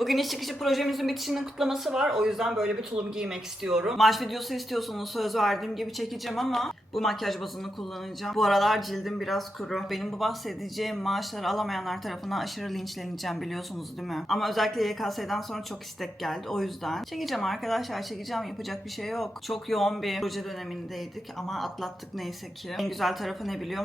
Bugün iş çıkışı projemizin bitişinin kutlaması var. O yüzden böyle bir tulum giymek istiyorum. Maaş videosu istiyorsanız söz verdiğim gibi çekeceğim ama bu makyaj bazını kullanacağım. Bu aralar cildim biraz kuru. Benim bu bahsedeceğim maaşları alamayanlar tarafından aşırı linçleneceğim biliyorsunuz değil mi? Ama özellikle YKS'den sonra çok istek geldi. O yüzden çekeceğim arkadaşlar çekeceğim. Yapacak bir şey yok. Çok yoğun bir proje dönemindeydik ama atlattık neyse ki. En güzel tarafı ne biliyor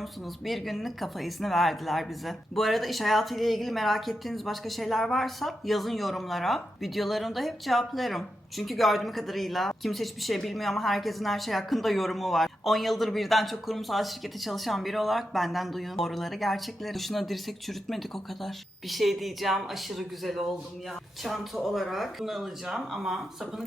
musunuz? Bir günlük kafa izni verdiler bize. Bu arada iş hayatıyla ilgili merak ettiğiniz başka şeyler varsa yazın yorumlara. Videolarımda hep cevaplarım. Çünkü gördüğüm kadarıyla kimse hiçbir şey bilmiyor ama herkesin her şey hakkında yorumu var. 10 yıldır birden çok kurumsal şirkette çalışan biri olarak benden duyun doğruları gerçekleri. Duşuna dirsek çürütmedik o kadar. Bir şey diyeceğim aşırı güzel oldum ya. Çanta olarak bunu alacağım ama sapını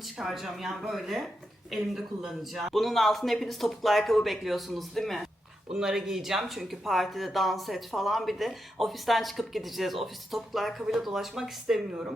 çıkaracağım yani böyle elimde kullanacağım. Bunun altında hepiniz topuklu ayakkabı bekliyorsunuz değil mi? Bunları giyeceğim çünkü partide dans et falan bir de ofisten çıkıp gideceğiz. Ofiste topuklu ayakkabıyla dolaşmak istemiyorum.